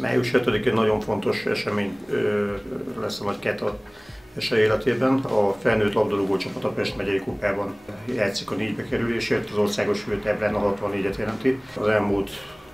Május 7-én nagyon fontos esemény lesz a Nagy Keta ese életében. A felnőtt labdarúgó csapat a Pest megyei kupában játszik a négy bekerülésért, az országos főtáblán a 64-et jelenti. Az elmúlt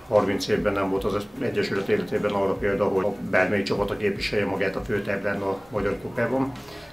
30 évben nem volt az Egyesület életében arra példa, hogy bármelyik csapat a képviselje magát a főtáblán a Magyar Kupában.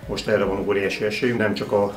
Most erre van óriási esélyünk, nem csak a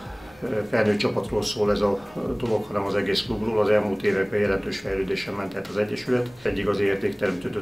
felnőtt csapatról szól ez a dolog, hanem az egész klubról. Az elmúlt években jelentős fejlődésen ment át az Egyesület. Egy igazi érték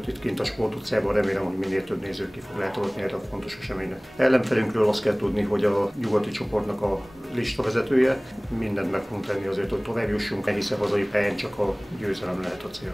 itt kint a Sport utcában, remélem, hogy minél több néző ki fog látogatni erre a fontos eseményre. Ellenfelünkről azt kell tudni, hogy a nyugati csoportnak a lista vezetője, mindent meg fogunk tenni azért, hogy tovább jussunk, hiszen hazai pályán csak a győzelem lehet a cél.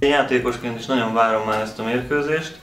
Én játékosként is nagyon várom már ezt a mérkőzést,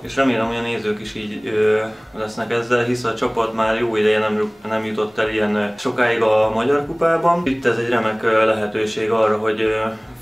és remélem, hogy a nézők is így ö, lesznek ezzel, hisz a csapat már jó ideje nem, nem jutott el ilyen sokáig a Magyar Kupában. Itt ez egy remek lehetőség arra, hogy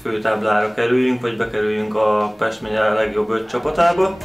főtáblára kerüljünk, vagy bekerüljünk a Pest megye legjobb öt csapatába.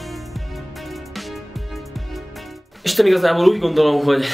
Isten igazából úgy gondolom, hogy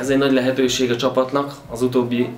ez egy nagy lehetőség a csapatnak az utóbbi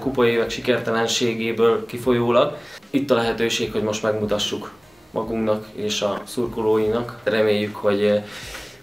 kupai évek sikertelenségéből kifolyólag. Itt a lehetőség, hogy most megmutassuk magunknak és a szurkolóinak. Reméljük, hogy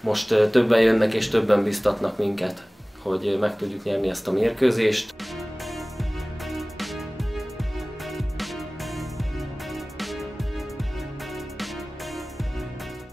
most többen jönnek és többen biztatnak minket, hogy meg tudjuk nyerni ezt a mérkőzést.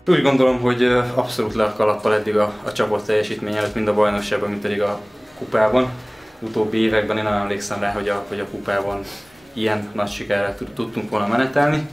Úgy gondolom, hogy abszolút le a kalappal eddig a, a csapat teljesítmény előtt, mind a bajnokságban, mint pedig a kupában. Utóbbi években én nem emlékszem rá, hogy a, hogy a kupában ilyen nagy sikerrel tudtunk volna menetelni.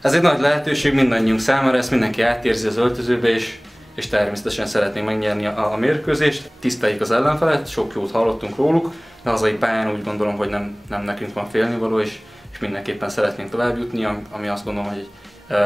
Ez egy nagy lehetőség mindannyiunk számára, ezt mindenki átérzi az öltözőbe, és, és természetesen szeretnénk megnyerni a, a mérkőzést. Tiszteljük az ellenfelet, sok jót hallottunk róluk, de hazai pályán úgy gondolom, hogy nem, nem nekünk van félnivaló, és, és mindenképpen szeretnénk tovább jutni, ami azt gondolom, hogy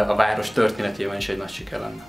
a város történetében is egy nagy siker lenne.